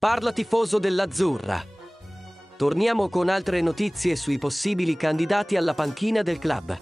Parla tifoso dell'Azzurra. Torniamo con altre notizie sui possibili candidati alla panchina del club.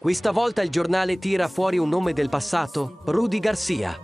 Questa volta il giornale tira fuori un nome del passato, Rudy Garcia.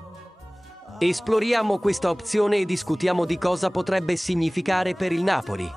Esploriamo questa opzione e discutiamo di cosa potrebbe significare per il Napoli.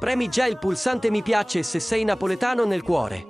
Premi già il pulsante mi piace se sei napoletano nel cuore.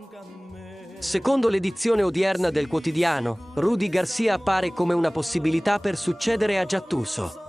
Secondo l'edizione odierna del quotidiano, Rudy Garcia appare come una possibilità per succedere a Gattuso.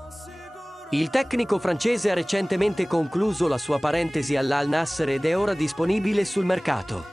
Il tecnico francese ha recentemente concluso la sua parentesi all'Al Nasser ed è ora disponibile sul mercato.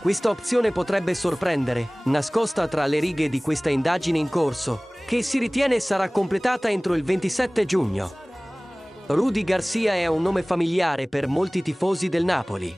Questa opzione potrebbe sorprendere, nascosta tra le righe di questa indagine in corso, che si ritiene sarà completata entro il 27 giugno. Rudy Garcia è un nome familiare per molti tifosi del Napoli.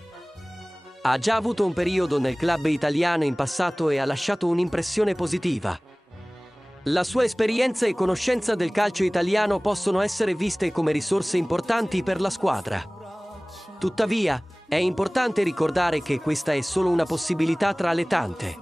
Ha già avuto un periodo nel club italiano in passato e ha lasciato un'impressione positiva. La sua esperienza e conoscenza del calcio italiano possono essere viste come risorse importanti per la squadra. Tuttavia, è importante ricordare che questa è solo una possibilità tra le tante.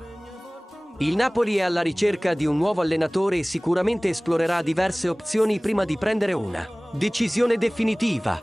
Il Napoli è alla ricerca di un nuovo allenatore e sicuramente esplorerà diverse opzioni prima di prendere una decisione definitiva.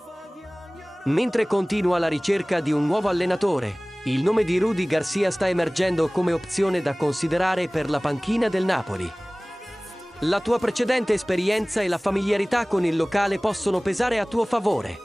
Mentre continua la ricerca di un nuovo allenatore, il nome di Rudy Garcia sta emergendo come opzione da considerare per la panchina del Napoli. La tua precedente esperienza e la familiarità con il locale possono pesare a tuo favore.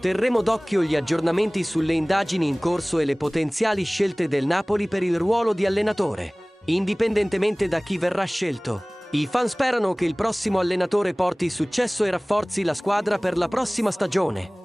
Terremo d'occhio gli aggiornamenti sulle indagini in corso e le potenziali scelte del Napoli per il ruolo di allenatore. Indipendentemente da chi verrà scelto, i fan sperano che il prossimo allenatore porti successo e rafforzi la squadra per la prossima stagione.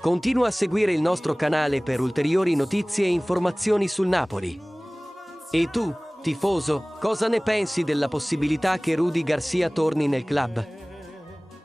Continua a seguire il nostro canale per ulteriori notizie e informazioni sul Napoli. E tu, tifoso, cosa ne pensi della possibilità che Rudy Garcia torni nel club?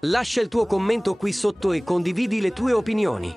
Lascia il tuo commento qui sotto e condividi le tue opinioni.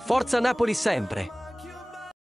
Forza Napoli sempre!